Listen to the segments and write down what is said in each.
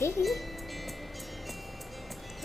Okay.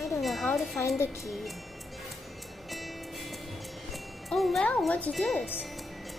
I don't know how to find the key. Oh well, what's this?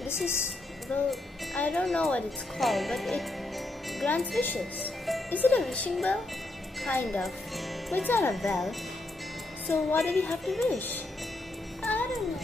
This is the... I don't know what it's called, but it grants wishes. Is it a wishing bell? Kind of. But it's not a bell. So what do we have to wish? I don't know.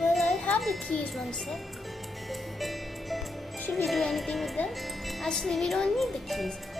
Well, I have the keys, one sec. Should we do anything with them? Actually, we don't need the keys.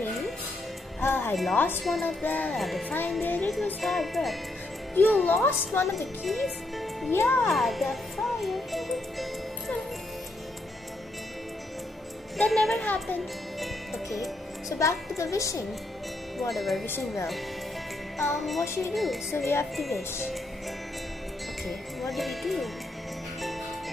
Cream? Uh, I lost one of them. I had to find it. It was hard work. You lost one of the keys? Yeah, the fire. that never happened. Okay, so back to the wishing. Whatever, wishing well. Um, what should we do? So we have to wish. Okay, what do we do?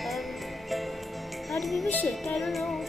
Um, how do we wish it? I don't know.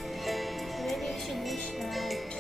Maybe we should wish that.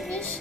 Wish.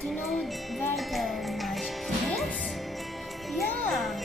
Do you know where the magic is? Yeah.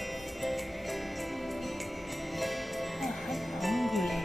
Oh, I'm hungry.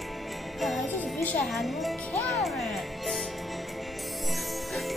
Oh, I just wish I had more carrots.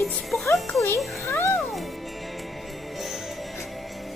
It's sparkling. How?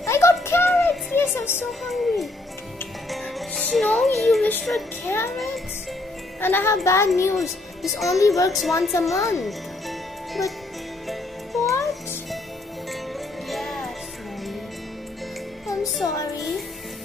I got carrots. Yes, I'm so hungry. Snowy, you wish for carrots? And I have bad news. This only works once a month. But I'm sorry.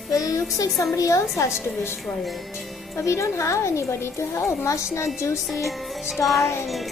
Well, it looks like somebody else has to wish for it. But we don't have anybody to help. Mushna, Juicy, Star, and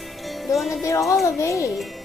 Donut, they're all away.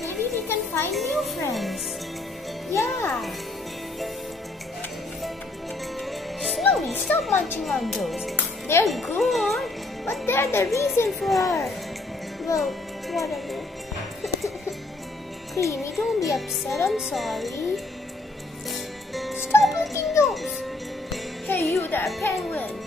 Maybe we can find new friends. Yeah. Snowy, stop munching on those. They're good, but they're the reason for our... Well, whatever. Creamy, don't be upset. I'm sorry. Those. Hey, you there, penguin.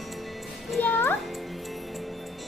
Yeah?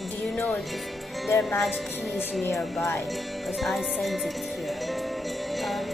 Do you know if there are magic keys nearby? Because I sense it here. Um,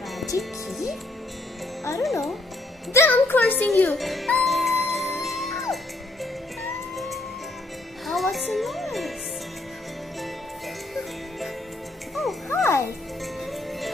magic key? I don't know. Then I'm cursing you. Ah! How was the noise? Oh, hi.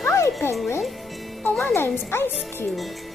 Hi, penguin. Oh, my name's Ice Cube.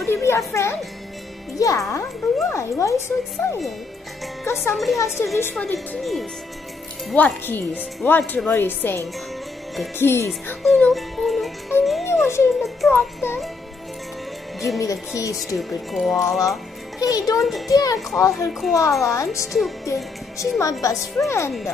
Would you be our friend? Yeah, but why? Why are you so excited? Because somebody has to reach for the keys. What keys? What were you saying? The keys. Oh no, oh no, I knew I shouldn't have brought them. Give me the keys, stupid koala. Hey, don't dare call her koala. I'm stupid. She's my best friend.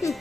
Hm.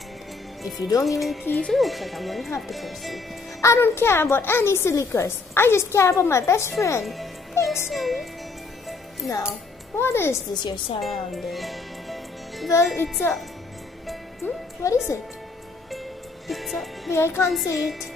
If you don't give me the keys, it looks like I'm going to have to curse you. I don't care about any silly curse. I just care about my best friend. Thanks, Now, what is this you're surrounding? Well, it's a... Hmm? What is it? It's a... Wait, I can't see it.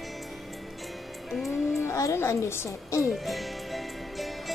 Mm, I don't understand anything.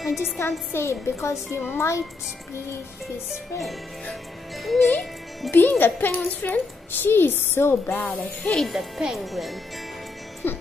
I just can't say it because you might be his friend. Me? Being the penguin's friend? She is so bad. I hate the penguin. Hm.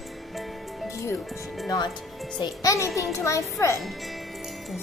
You should not say anything to my friend.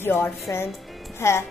Your friend? Heh.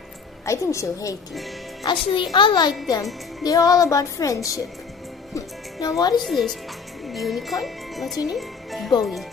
I think she'll hate you. Actually, I like them. They're all about friendship. Hm. Now, what is this? Unicorn? What's your name? Bowie.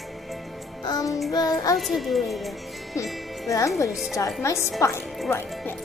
Um, well, I'll tell you later. Hm. Well, I'm to start my spy right now.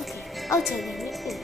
Okay, I'll tell you later.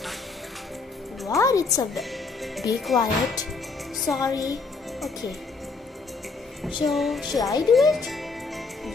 Hmm. What? It's a Be quiet. Sorry. Okay. So, should I do it?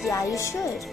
Yeah, you should.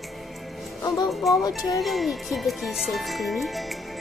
Oh, but would turtle we keep the keys safe, Queenie?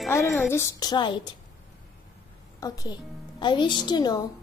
I don't know, just try it. Okay. I wish to know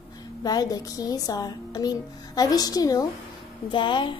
where the keys are. I mean, I wish to know where...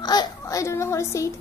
I, I don't know how to say it.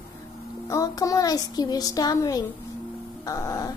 Oh, come on, Ice Cube, you're stammering. Uh,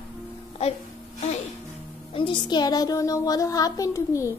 I, I, I'm just scared. I don't know what'll happen to me.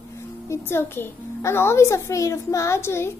It's okay. I'm always afraid of magic.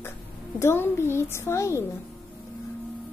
Don't be, it's fine.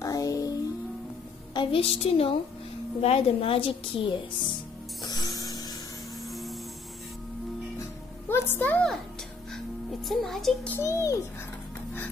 I I wish to know where the magic key is. What's that? It's a magic key.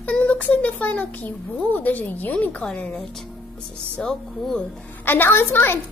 And it looks like the final key. Whoa, there's a unicorn in it. This is so cool. And now it's mine.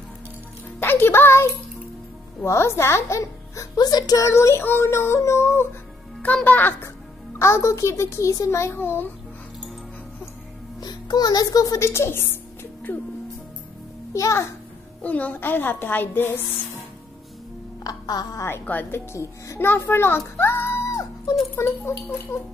Thank you, bye. What was that? And was it Turtly? Oh no, no. Come back. I'll go keep the keys in my home. Come on, let's go for the chase. Yeah. Oh no, I'll have to hide this. Ah, ah I got the key. Not for long. Ah! Oh no, oh no, oh no, oh no.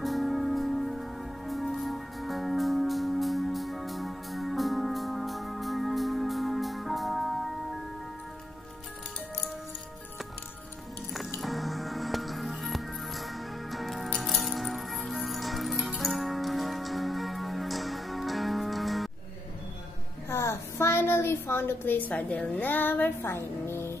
Finally found a place where they'll never find me.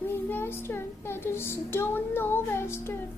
I mean, Western, I just don't know Western.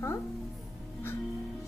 Huh?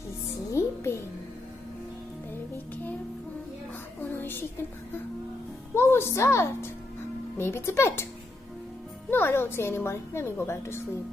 He's sleeping. Better be careful. Oh no, she can. What was that? Maybe it's a pet. No, I don't see anybody. Let me go back to sleep.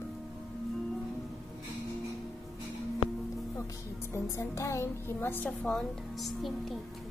Okay, it's been some time. He must have found sleep deeply.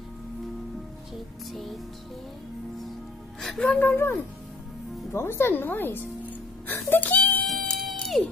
Okay, take it. Run, run, run! What was that noise? The key!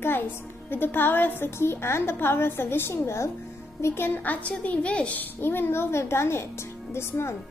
Guys, with the power of the key and the power of the wishing well, we can actually wish, even though we've done it this month.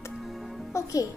Okay,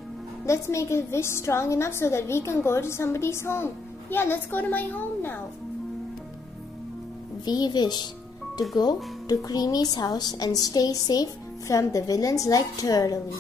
let's make a wish strong enough so that we can go to somebody's home. Yeah, let's go to my home now. We wish to go to Creamy's house and stay safe from the villains like Turtly.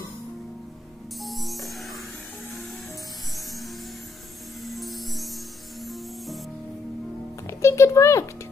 I think it worked.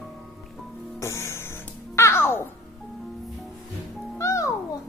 Ow! Ow!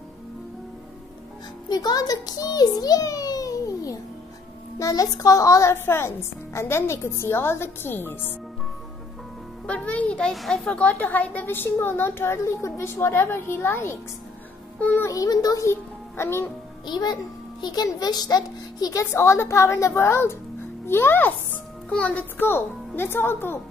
We got the keys! Yay! Now let's call all our friends and then they could see all the keys. But wait, I, I forgot to hide the wishing well. Now Turtly could wish whatever he likes. Even though he, I mean, even he can wish that he gets all the power in the world. Yes! Come on, let's go. Let's all go.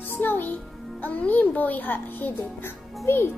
Snowy, a mean boy hid it. Wait,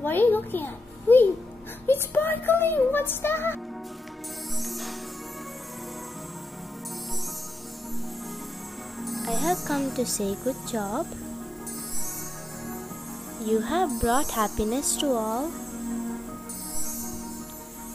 what are you looking at? Wait, it's sparkling. What's that? I have come to say good job. You have brought happiness to all.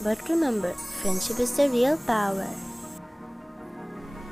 But remember, friendship is the real power.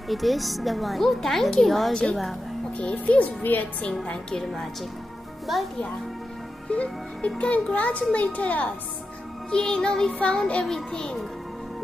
It is the one Oh, thank that you, we all Magic. devour. Okay, it feels weird saying thank you to Magic. But yeah, it congratulated us. Yay, now we found everything.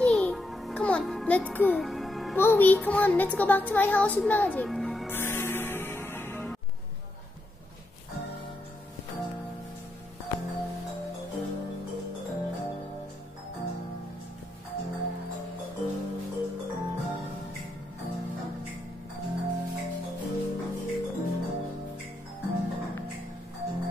Yay, come on, let's go. Bowie, come on, let's go back to my house with magic.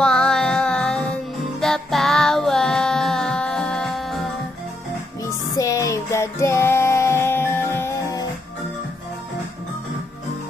Won the power. We saved the day.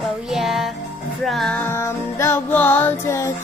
Oh yeah, from the Walters,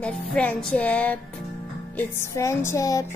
That friendship, it's friendship.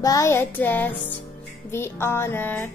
By a test, we honor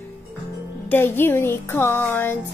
the unicorns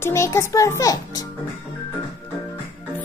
to make us perfect.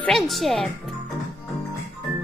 Friendship.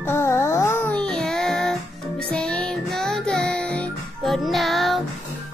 Oh yeah, we saved the day, but now,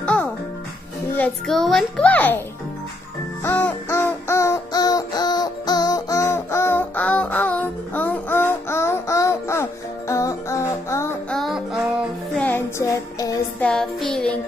oh, let's go and play. Oh oh oh oh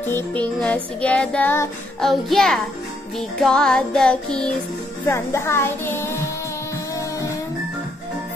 keeping us together. Oh yeah, we got the keys from the hiding,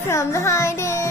from the hiding.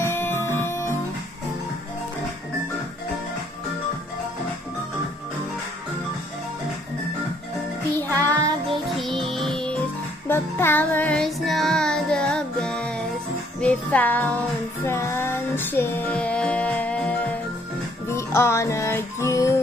We have the keys, but power's not the best. We found friendship. We honor unicorn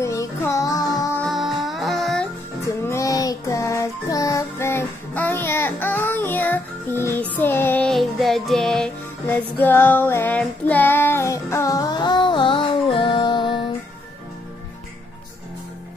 We saved the day. Let's go and play. Oh, oh, oh.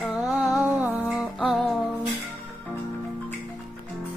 Oh, oh.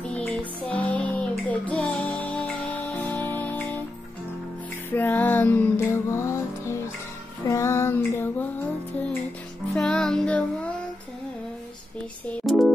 We saved the day from the waters, from the waters, from the waters. We saved.